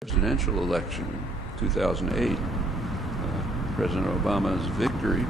presidential election in 2008, uh, President Obama's victory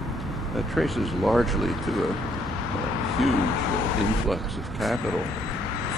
uh, traces largely to a, a huge uh, influx of capital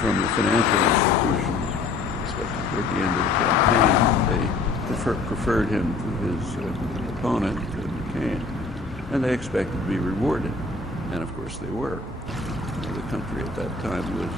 from the financial institutions, especially toward the end of the campaign. They prefer, preferred him to his uh, opponent, McCain, and they expected to be rewarded. And of course they were. The country at that time was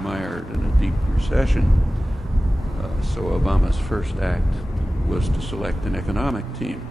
mired in a deep recession uh, so Obama's first act was to select an economic team.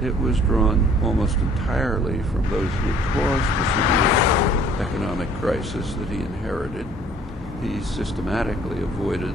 It was drawn almost entirely from those who caused the severe economic crisis that he inherited. He systematically avoided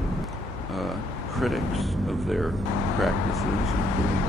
uh, critics of their practices, including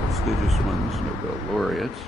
prestigious ones, Nobel laureates.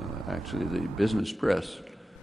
Uh, actually, the business press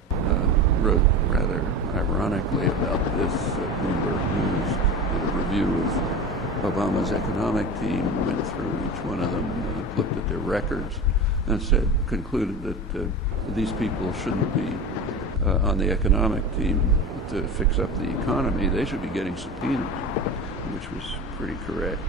uh, wrote rather ironically about this. Uh, Bloomberg News review of Obama's economic team, went through each one of them, uh, looked at their records, and said, concluded that uh, these people shouldn't be uh, on the economic team to fix up the economy. They should be getting subpoenas, which was pretty correct.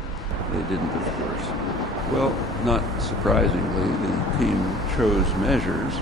They didn't, of course. Well, not surprisingly, the team chose measures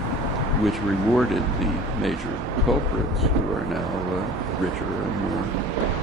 which rewarded the major culprits who are now uh, richer and more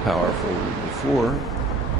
powerful than before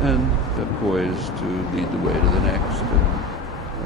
and uh, poised to lead the way to the next and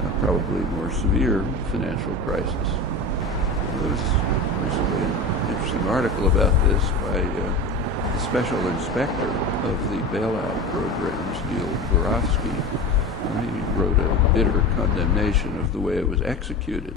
uh, probably more severe financial crisis. There was recently an interesting article about this by uh, the special inspector of the bailout programs, Neil Barofsky. He wrote a bitter condemnation of the way it was executed.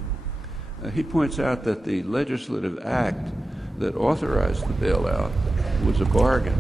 Uh, he points out that the legislative act that authorized the bailout was a bargain.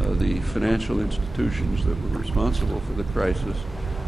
Uh, the financial institutions that were responsible for the crisis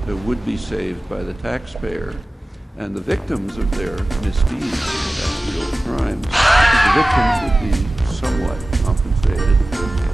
uh, would be saved by the taxpayer, and the victims of their misdeeds, real crimes, the victims would be somewhat compensated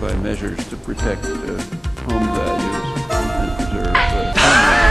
by measures to protect uh, home values and preserve uh,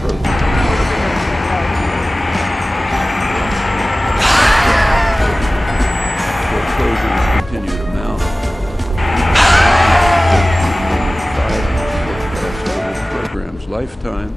foreclosures program's lifetime.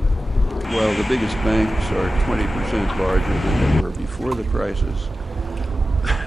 While the biggest banks are 20% larger than they were before the crisis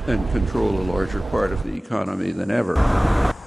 and control a larger part of the economy than ever,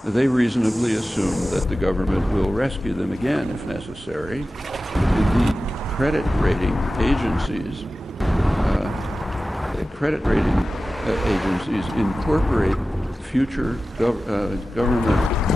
they reasonably assume that the government will rescue them again if necessary. Indeed, credit rating agencies, uh, credit rating uh, agencies incorporate future gov- uh, government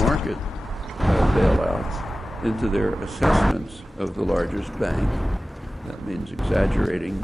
market uh, bailouts into their assessments of the largest bank. That means exaggerating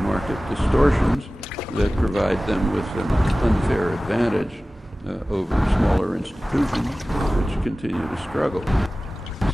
market distortions that provide them with an unfair advantage uh, over smaller institutions which continue to struggle.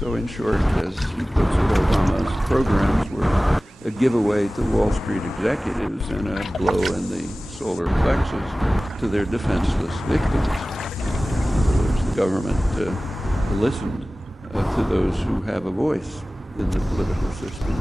So, in short, as he puts it, Obama's programs were a giveaway to Wall Street executives and a blow in the solar plexus to their defenseless victims. In other words, the government uh, listened uh, to those who have a voice in the political system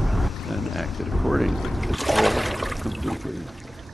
and acted accordingly. It's all completely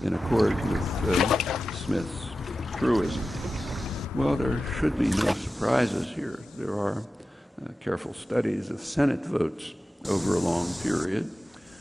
in accord with uh, Smith's truism. Well, there should be no surprises here. There are uh, careful studies of Senate votes over a long period,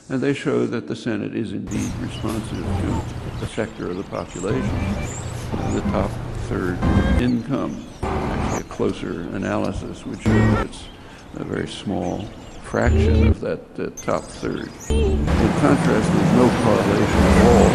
and they show that the Senate is indeed responsive to a sector of the population, the top third income. Actually, a closer analysis would show that it's a very small fraction of that uh, top third. In contrast, there's no correlation at all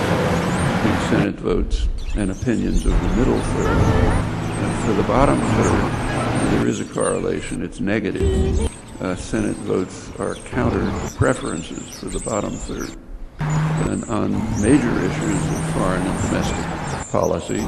between Senate votes and opinions of the middle third. And for the bottom third, there is a correlation. It's negative. Uh, Senate votes are counter preferences for the bottom third. And on major issues of foreign and domestic policy,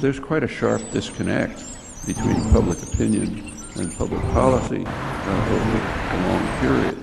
there's quite a sharp disconnect between public opinion and public policy uh, over a long period.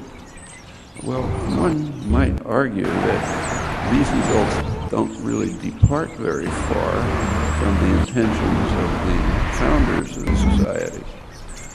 Well, one might argue that these results don't really depart very far from the intentions of the founders of the society.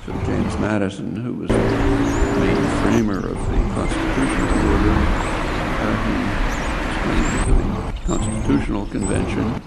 So James Madison, who was the main framer of the constitutional order, uh, he explained to the Constitutional Convention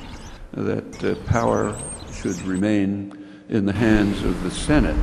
that uh, power should remain in the hands of the Senate.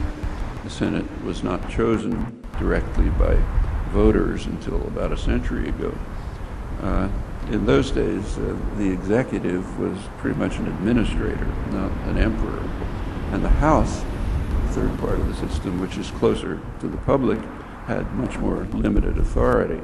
The Senate was not chosen directly by voters until about a century ago. Uh, in those days, uh, the executive was pretty much an administrator, not an emperor. And the House, the third part of the system, which is closer to the public, had much more limited authority.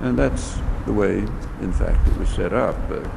And that's the way, in fact, it was set up. Uh,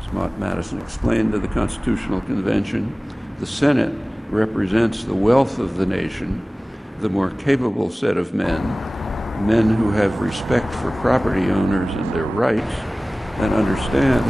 as Mott Madison explained to the Constitutional Convention, the Senate represents the wealth of the nation, the more capable set of men, men who have respect for property owners and their rights, and understand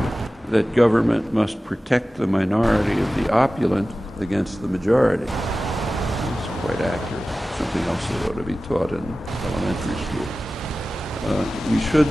that government must protect the minority of the opulent against the majority. It's quite accurate. Something else that ought to be taught in elementary school. Uh, we should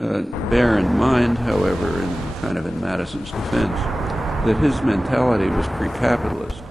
uh, bear in mind, however, in kind of in Madison's defense, that his mentality was pre-capitalist.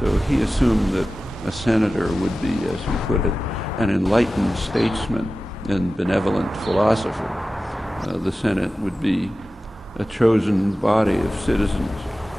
So he assumed that a senator would be, as he put it, an enlightened statesman and benevolent philosopher. Uh, the Senate would be a chosen body of citizens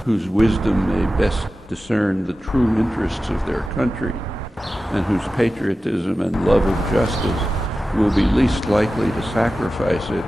whose wisdom may best discern the true interests of their country and whose patriotism and love of justice will be least likely to sacrifice it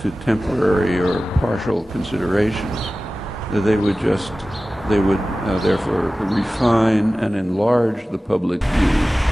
to temporary or partial considerations. They would just, they would uh, therefore refine and enlarge the public view,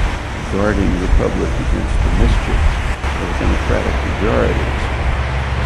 guarding the public against the mischief of democratic majorities.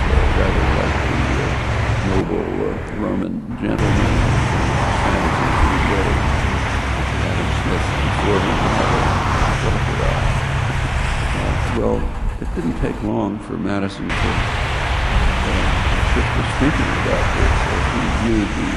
So rather like the uh, noble uh, Roman gentleman, Adam Smith before him, well, it didn't take long for Madison to uh, shift his thinking about this. As he viewed the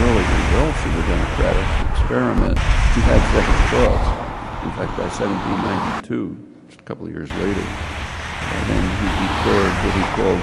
early results of the democratic experiment, he had second thoughts. In fact, by 1792, just a couple of years later, and then he declared what he called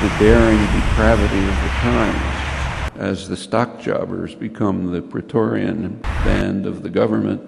the daring depravity of the times. As the stock jobbers become the Praetorian band of the government,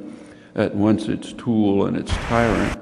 at once its tool and its tyrant,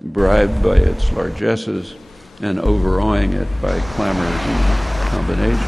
bribed by its largesses and overawing it by clamors and combinations,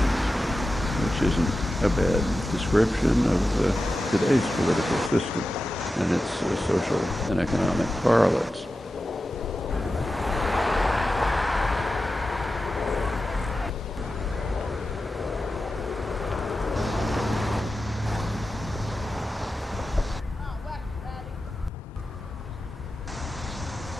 which isn't a bad description of uh, today's political system and its social and economic correlates.